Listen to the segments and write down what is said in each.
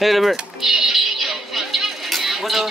哎，那边儿，我说，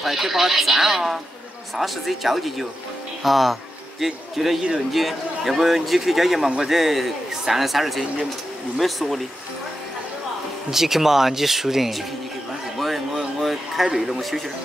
快去把山啊、沙石子交进去。啊，你就在里头，你要不你去交接嘛？我这上了三轮车，你又没锁的。你去嘛，你输的。你去，你去，没事。我我我开累了，我休息点儿，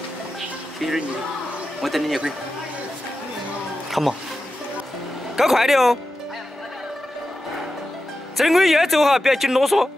休息点儿你，我等你就可以。好嘛。搞快点哦！正规要走哈，不要紧啰嗦。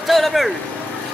走那边儿，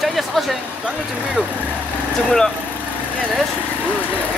交接沙石，专门正规了。正规了。你看那个树，哎，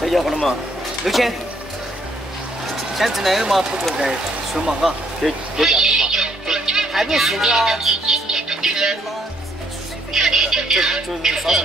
交接好了嘛？六千。先挣那个嘛，不就在说嘛，嘎。给给价格嘛？太多事情了。就就是沙石，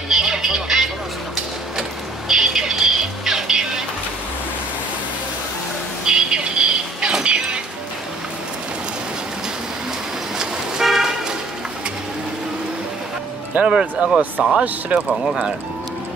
好了好了好了，行了。现在边儿那个沙溪的话，我看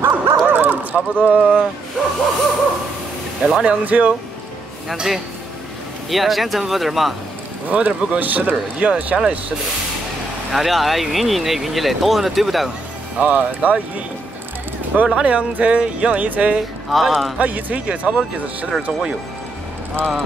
可能差不多要拉两车哦。两车，你要先整五袋儿嘛。五袋儿不够，十袋儿，一样先来十袋要的啊，运进的运进来，多人都堆不到。啊，那一和拉两车，一样一车，啊它它一车就差不多就是十袋儿左右。啊。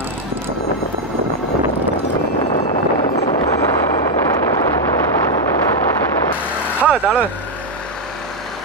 好，到了，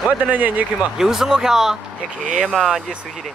我等着你，你去嘛。又是我去啊。你去嘛，你熟悉的。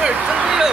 这儿正规了。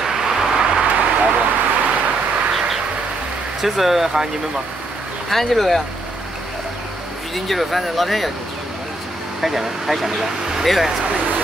其实喊你们嘛，喊起了呀。预定起了，反正哪天要就继续弄。开价开价那个。那个呀，差不多一样。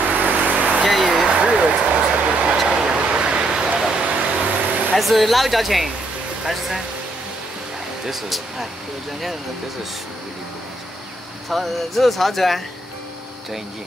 现在二月差不多抢一样。还是老价钱，二十三。这是哎，就两千人。这是树的差，这是差这啊？转你，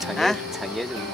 长啊街长街人嘛。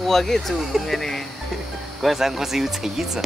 我给走公园的。关键我是有车子，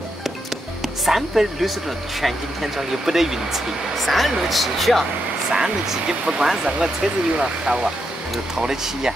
三百六十度全景天窗又不得晕车，三路崎岖啊。三路汽就不管是我车子有了好啊，又拖得起呀，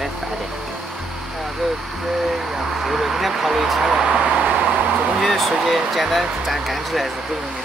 没饭的。啊，这这要后头今天跑了一天了，这东西说起简单，咱干起来是不容易。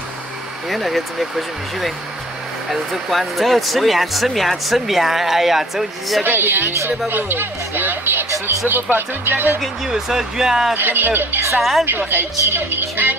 今天那些整的可许必须的，还是走馆子。走吃面吃面吃面，哎呀，走你吃那个面吃的吧不？吃吃不饱，走你那个跟你又说远跟那，山路还崎岖。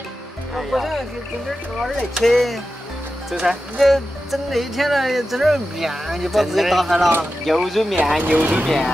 我想去整点儿儿来吃。走噻，你这整那一天了，整点儿面就把自己打发了。牛肉面牛肉面。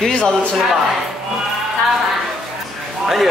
有些啥子吃的嘛？炒饭。那就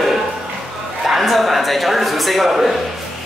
蛋炒饭再加点肉丝，搞不得。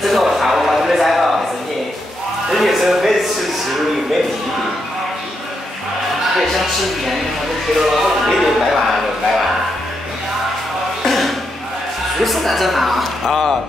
这个汉文化中的噻，嘎，真的，这就是没吃吃又没屁的，还想吃面，他都去了。没得卖完了，卖完。素食蛋炒饭啊？啊，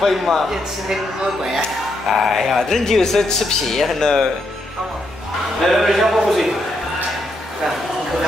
可以嘛？也吃的好贵啊。哎呀，人就是吃撇很了。好嘛。来那边先喝口水。今天。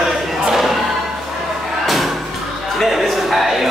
今天又没出太阳。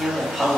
有人跑了。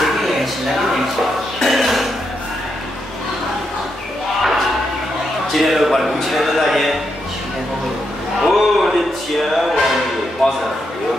这个联系，那个联系。今天都快六七点钟了，天。七点多回来。我的天，我的马上黑了。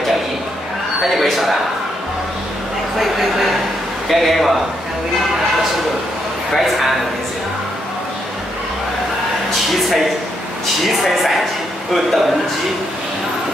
买一个叫你，那你为啥呢？哎，可以可以可以。该该嘛，看微信好吃不？摆馋了的是。七彩七彩三鸡哦斗鸡，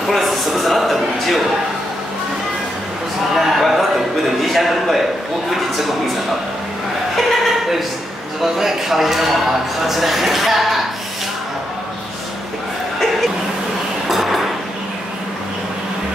可能是是不是他斗鸡哦？不是的。管他斗不斗鸡先扔过来，我估计这个会上了。哎，如果我要烤起来嘛，烤起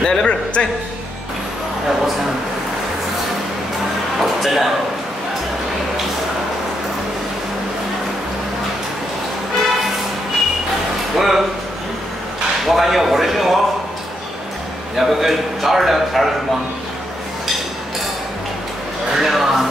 来。来那边儿整，哎，我操！真的。我我看你要饿得很哦，要不跟找二两摊儿去吗？二两啊，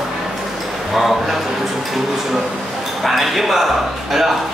啊，二两做不出不出了。半斤嘛，哎呀，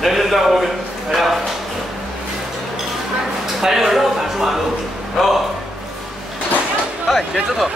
人人在我们，哎呀，还有肉饭是嘛肉？哎，接着头。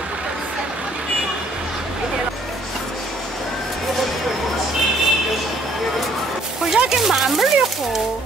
回家给慢慢的喝。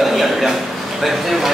一文交你二两，哎，这个买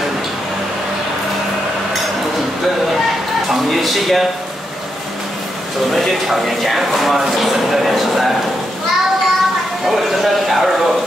这创业期间做那些条件监控啊，就剩下点吃噻。我会整点干儿咯，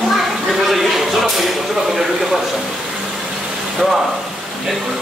你不是一肚子了一肚子了，回家肉也好吃，是吧？也够了，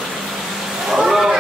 够了。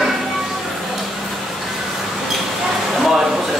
那么不是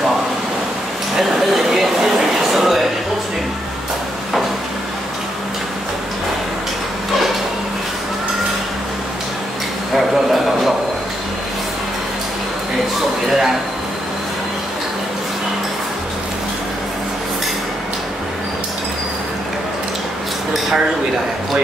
这个摊儿味道还可以。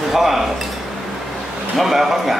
你好啊，我卖好面。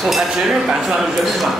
我看这点拌出来是真嘛？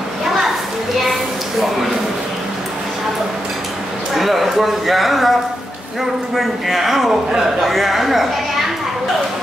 你那管煎噻，你要煮个煎哦，煎噻。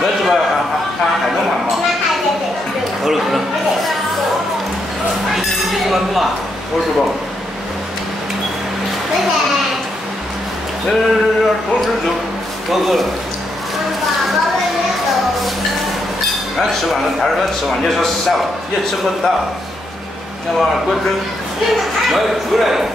那这个还还还还能换吗？够了够了。你你怎么不嘛？我说吧。来来来来，多吃肉，够够了。俺吃完了，摊儿上吃完，你说少，你吃不到。那玩意儿滚，那又出来了，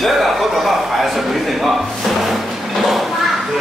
那个好多好还是贵人啊。对。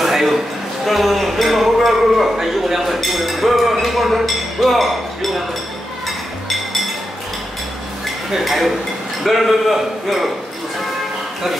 这还有，嗯，这个不不不不，还一我两块，一我两块，不不，你给我这，不，一我两块。还有，不要不要不不，小弟，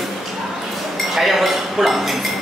下点我不浪费。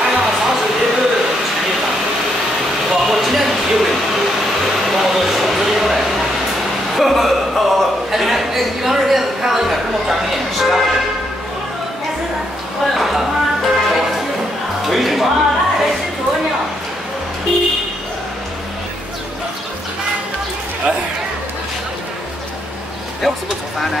我是不做饭呢？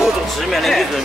我做吃面的，你是？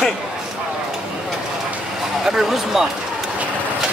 嘿，哎，不是我说嘛，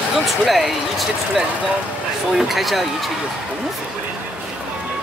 这种出来一起出来这种所有开销一切就是公费，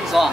是吧？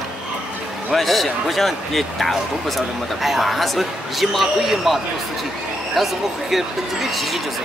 我还想，我想你大多不少那么大哎呀，关不系。一码归一码这个事情，但是我回去本身的积极就是，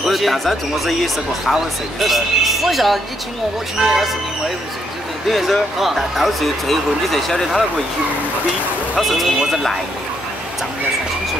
我但是做么子也是个好设计师。私下你请我，我请你那是另外一回事，这个等于说，啊到到最最后你才晓得他那个盈亏，他是从么子来的。账要算清楚。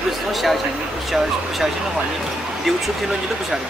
你这种小钱，你不小不小心的话，你流出去了你都不晓得。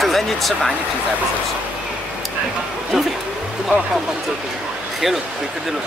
就算你吃饭你平时还不是吃？公费，好好好，走黑了，回去的了。